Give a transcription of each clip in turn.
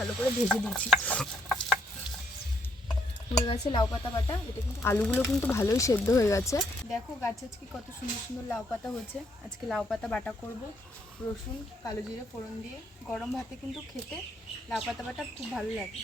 ভালো করে ভেজে দিয়েছি হয়ে গেছে লাউ পাতা বাটা। এটা কিন্তু আলুগুলো কিন্তু ভালোই সেদ্ধ হয়ে গেছে। দেখো গাছে আজকে কত সুন্দর সুন্দর লাউ পাতা হয়েছে। আজকে লাউ পাতা বাটা করব রসুন, কালো জিরে, ফোড়ন দিয়ে। গরম ভাতে কিন্তু খেতে লাউ পাতা বাটা খুব ভালো লাগে।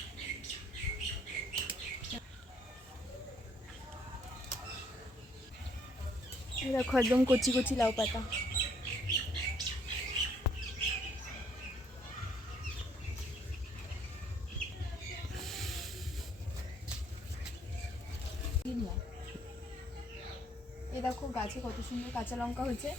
দেখো একদম কচি কচি লাউ পাতা এই দেখো গাছে কত সুন্দর কাঁচা লঙ্কা হয়েছে,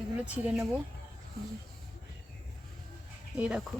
এগুলো ছিঁড়ে নেব। এই দেখো।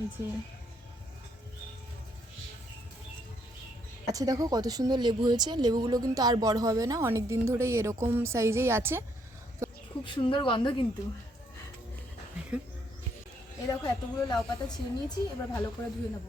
এই যে। আচ্ছা দেখো কত সুন্দর লেবু হয়েছে, লেবুগুলো কিন্তু আর বড় হবে না অনেক দিন ধরেই এরকম সাইজেই আছে। তো খুব সুন্দর গন্ধ কিন্তু। এই দেখো এতগুলো লাউ পাতা ছিঁড়ে নিয়েছি, এবার ভালো করে ধুয়ে নেব।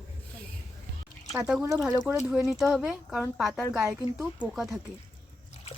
পাতাগুলো ভালো করে ধুয়ে নিতে হবে, কারণ পাতার গায়ে কিন্তু পোকা থাকে।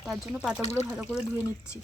তার জন্য পাতাগুলো ভালো করে ধুয়ে নিচ্ছি।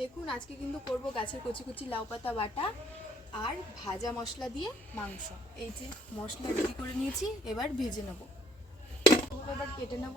দেখুন, আজকে কিন্তু করব গাছের কচি কচি লাউ পাতা বাটা আর ভাজা মশলা দিয়ে মাংস। এই যে মশলা রেডি করে নিয়েছি, এবার ভেজে নেব। এবার কেটে নেব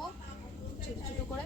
ছোট ছোট করে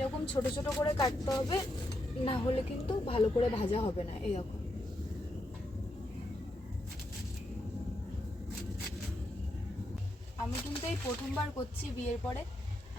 এরকম ছোট ছোট করে কাটতে হবে, না হলে কিন্তু ভালো করে ভাজা হবে না, এরকম। আমি কিন্তু এই প্রথমবার করছি বিয়ের পরে।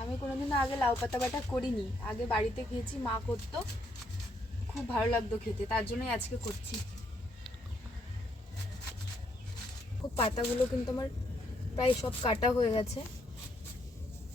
আমি কোনোদিনও আগে লাউ পাতা বাটা করিনি, আগে বাড়িতে খেয়েছি, মা করতো। খুব ভালো লাগতো খেতে, তার জন্যই আজকে করছি। খুব পাতাগুলো কিন্তু আমার প্রায় সব কাটা হয়ে গেছে।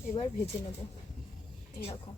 এবার ভেজে নেব এইরকম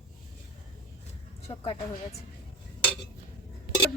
সব কাটা হয়ে গেছে।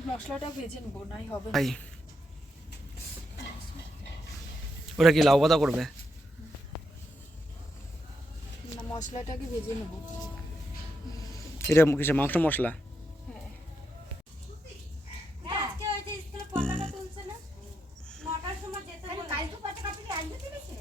মশলাটা ভেজে নেব নাই হবে। ভাই ওটা কি লাউ পাতা করবে? না মশলাটাকে ভেজে নেব। এটা কিছু মাংস মশলা? হ্যাঁ।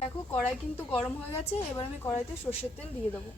দেখো কড়াই কিন্তু গরম হয়ে গেছে এবার আমি কড়াইতে সর্ষের তেল দিয়ে দেবো।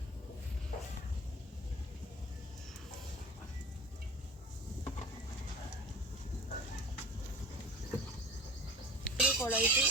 কড়াইতে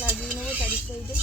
লাগিয়ে নেব চারি সাইডে।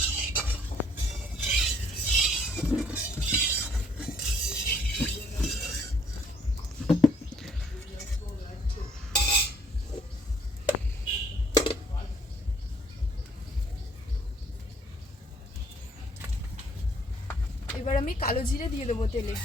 এবার আমি কালো জিরে দিয়ে দেবো তেলে।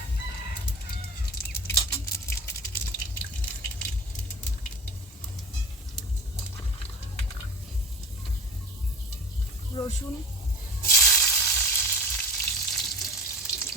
রসুন।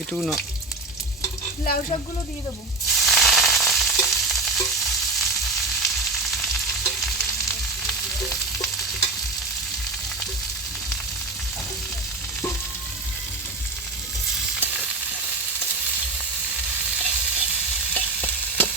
একটু না লাউ শাকগুলো দিয়ে দেবো।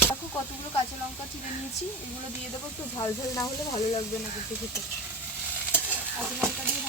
দেখো কতগুলো কাঁচা লঙ্কা চিড়ে নিয়েছি এগুলো দিয়ে দেবো। একটু ঝাল ঝাল না হলে ভালো লাগবে না খেতে খেতে।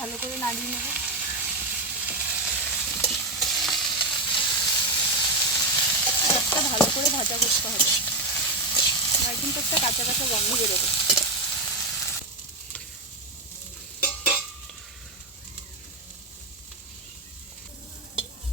ভালো করে নাড়িয়ে নেব। একটা ভালো করে ভাজা করতে হবে। আর কিন্তু একটা কাঁচা কাঁচা গন্ধ বেরোবে।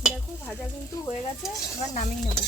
দেখো, ভাজা কিন্তু হয়ে গেছে, এবার নামিয়ে নেব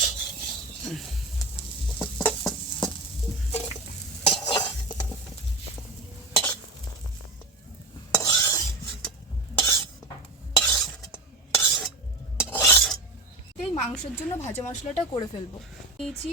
এই মাংসের জন্য ভাজা মশলাটা করে ফেলব। নিয়েছি,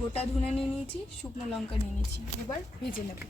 গোটা ধুনে নিয়ে নিয়েছি, শুকনো লঙ্কা নিয়ে নিয়েছি, এবার ভেজে নেব।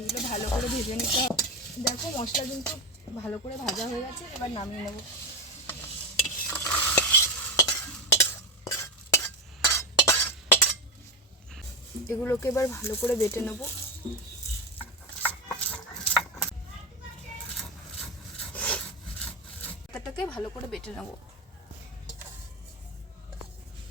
এগুলো ভালো করে ভেজে নিতে হবে। দেখো মশলা কিন্তু ভালো করে ভাজা হয়ে গেছে, এবার নামিয়ে নেব। এগুলোকে এবার ভালো করে বেটে নেব। পাতাটাকে ভালো করে বেটে নেব।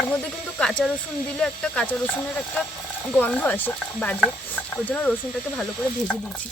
এর মধ্যে কিন্তু কাঁচা রসুন দিলে একটা কাঁচা রসুনের একটা গন্ধ আসে বাজে। ওই জন্য রসুনটাকে ভালো করে ভেজে দিয়েছি।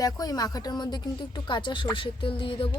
দেখো এই মাখাটার মধ্যে কিন্তু একটু কাঁচা সর্ষের তেল দিয়ে দেবো।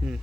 হুম।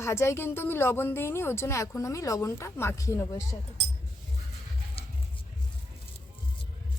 ভাজায় কিন্তু আমি লবণ দিইনি ওর জন্য এখন আমি লবণটা মাখিয়ে নেব এর সাথে।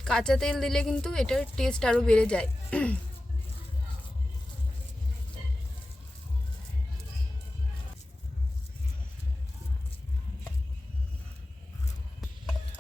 কাঁচা তেল দিলে কিন্তু এটার টেস্ট আরও বেড়ে যায়।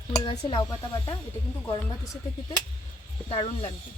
হয়ে গেছে লাউ পাতা বাটা এটা কিন্তু গরম ভাতের সাথে খেতে দারুণ লাগবে।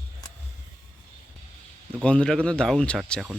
গন্ধটা কিন্তু দারুণ ছাড়ছে এখন।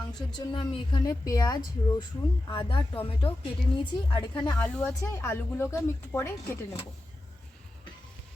মাংসের জন্য আমি এখানে পেঁয়াজ রসুন আদা টমেটো কেটে নিয়েছি আর এখানে আলু আছে আলুগুলোকে আমি একটু পরে কেটে নেব।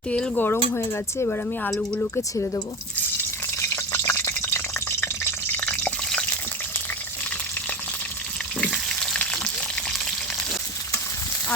তেল গরম হয়ে গেছে এবার আমি আলুগুলোকে ছেড়ে দেবো।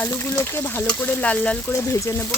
আলুগুলোকে ভালো করে লাল লাল করে ভেজে নেব।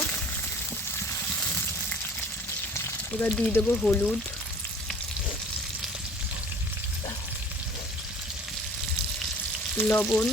এবার দিয়ে দেবো হলুদ। লবণ।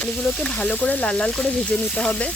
আলুগুলোকে ভালো করে লাল লাল করে ভেজে নিতে হবে।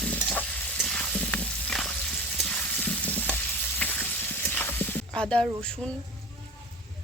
আদা, রসুন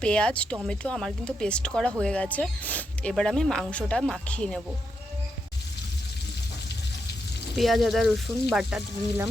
পেঁয়াজ, টমেটো আমার কিন্তু পেস্ট করা হয়ে গেছে। এবার আমি মাংসটা মাখিয়ে নেব। পেঁয়াজ, আদা, রসুন, বাটা দিয়ে দিলাম।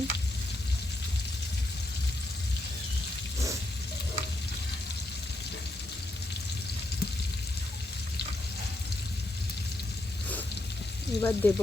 এবার দেব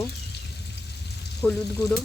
হলুদ গুঁড়ো,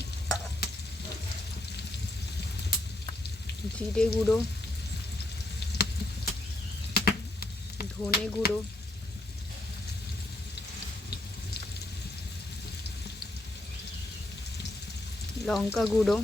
জিরে গুঁড়ো। ধনে গুঁড়ো। লঙ্কা গুঁড়ো।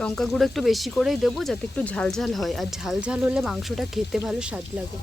লঙ্কা গুঁড়ো একটু বেশি করেই দেবো যাতে একটু ঝাল ঝাল হয়। আর ঝাল ঝাল হলে মাংসটা খেতে ভালো স্বাদ লাগে।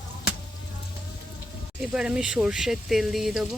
এবার আমি সর্ষের তেল দিয়ে দেবো।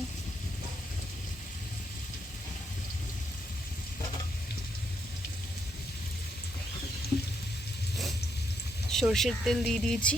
সর্ষের তেল দিয়ে দিয়েছি।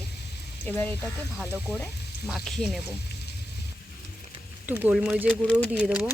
এবার এটাকে ভালো করে মাখিয়ে নেব। একটু গোলমরিচের গুঁড়োও দিয়ে দেবো।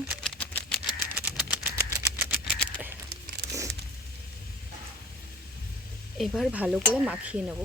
এবার ভালো করে মাখিয়ে নেব।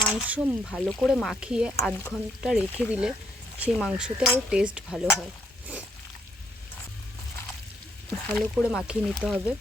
মাংস ভালো করে মাখিয়ে আধ ঘণ্টা রেখে দিলে সেই মাংসতে আরও টেস্ট ভালো হয়। ভালো করে মাখিয়ে নিতে হবে।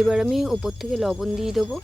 এবার আমি ওপর থেকে লবণ দিয়ে দেবো।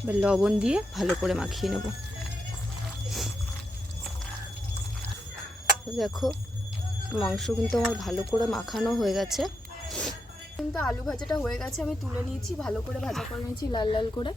এবার লবণ দিয়ে ভালো করে মাখিয়ে নেব। দেখো, মাংস কিন্তু আমার ভালো করে মাখানো হয়ে গেছে। কিন্তু আলু ভাজাটা হয়ে গেছে, আমি তুলে নিয়েছি, ভালো করে ভাজা করে নিয়েছি, লাল লাল করে।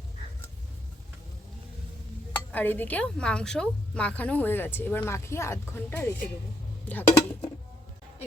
আর এদিকে মাংস মাখানো হয়ে গেছে, এবার মাখিয়ে আধ ঘণ্টা রেখে দেবো ঢাকা দিয়ে।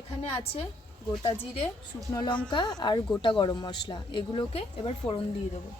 এখানে আছে গোটা জিরে, শুকনো লঙ্কা আর গোটা গরম মশলা, এগুলোকে এবার ফোড়ন দিয়ে দেবো।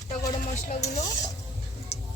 গোটা গরম মশলাগুলো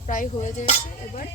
প্রায় হয়ে গেছে, এবার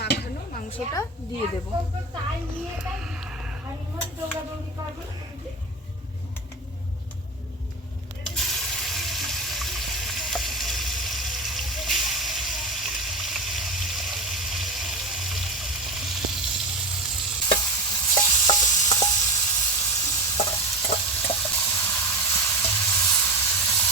মাখানো মাংসটা দিয়ে দেবো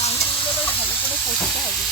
মাংসগুলো এবার ভালো করে কষতে হবে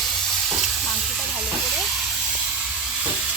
মাংসটা ভালো করে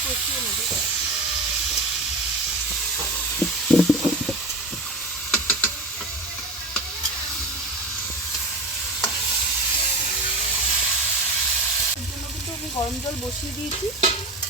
কষিয়ে নেবে এর জন্য কিন্তু আমি গরম জল বসিয়ে দিয়েছি।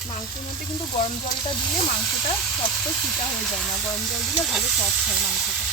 মাংসের মধ্যে কিন্তু গরম জলটা দিলে মাংসটা শক্ত সিটা হয়ে যায় না। গরম জল দিলে ভালো সফট হয় মাংসটা।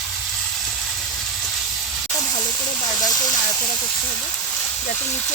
ভালো করে বারবার করে নাড়াচাড়া করতে হবে, যাতে নিচে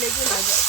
লেগে না যায়।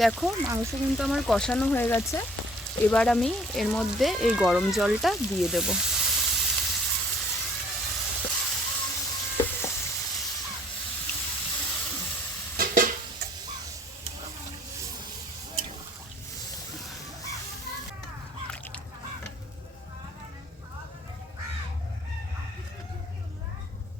দেখো, মাংস কিন্তু আমার কষানো হয়ে গেছে। এবার আমি এর মধ্যে এই গরম জলটা দিয়ে দেবো।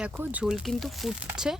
দেখো, ঝোল কিন্তু ফুটছে।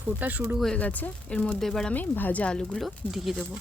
ফোটা শুরু হয়ে গেছে। এর মধ্যে এবার আমি ভাজা আলুগুলো দিয়ে দেবো।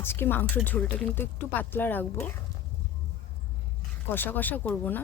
আজকে মাংসর ঝোলটা কিন্তু একটু পাতলা রাখব। কষা কষা করব না।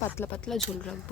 পাতলা পাতলা ঝোল রাখব।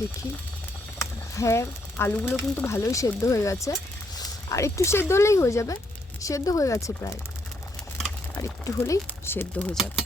দেখি। হ্যাঁ আলুগুলো কিন্তু ভালোই সেদ্ধ হয়ে গেছে। আর একটু সেদ্ধ হলেই হয়ে যাবে। সেদ্ধ হয়ে গেছে প্রায়। আর একটু হলেই সেদ্ধ হয়ে যাবে।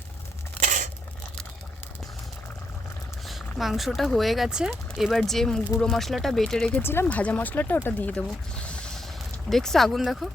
মাংসটা হয়ে গেছে। এবার যে গুঁড়ো মশলাটা বেটে রেখেছিলাম, ভাজা মশলাটা ওটা দিয়ে দেবো। দেখছ আগুন দেখো।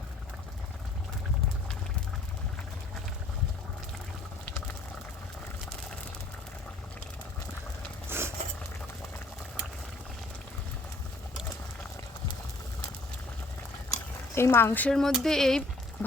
এই মাংসের মধ্যে এই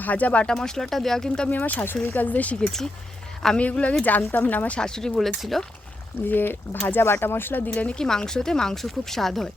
ভাজা বাটা মশলাটা দেওয়া কিন্তু আমি আমার শাশুড়ির কাছ দিয়ে শিখেছি। আমি এগুলো আগে জানতাম না, আমার শাশুড়ি বলেছিল যে ভাজা বাটা মশলা দিলে নাকি মাংসতে মাংস খুব স্বাদ হয়।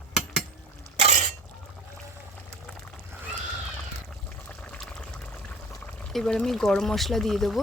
এবার আমি গরম মশলা দিয়ে দেবো।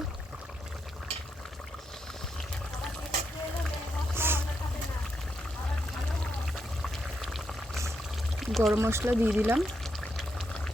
গরম মশলা দিয়ে দিলাম।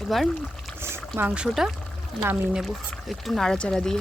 এবার মাংসটা নামিয়ে নেব একটু নাড়াচাড়া দিয়ে।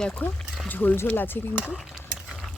দেখো, ঝোল ঝোল আছে কিন্তু।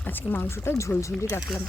আজকে মাংসটা ঝোলঝোলই রাখলাম।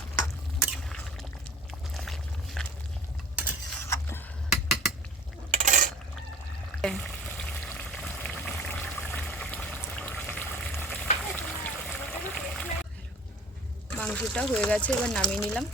মাংসটা হয়ে গেছে, এবার নামিয়ে নিলাম।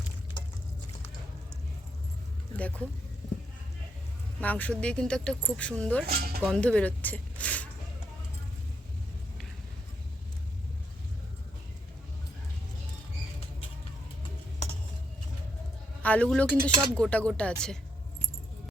দেখো মাংস দিয়ে কিন্তু একটা খুব সুন্দর গন্ধ বেরোচ্ছে। আলুগুলো কিন্তু সব গোটা গোটা আছে।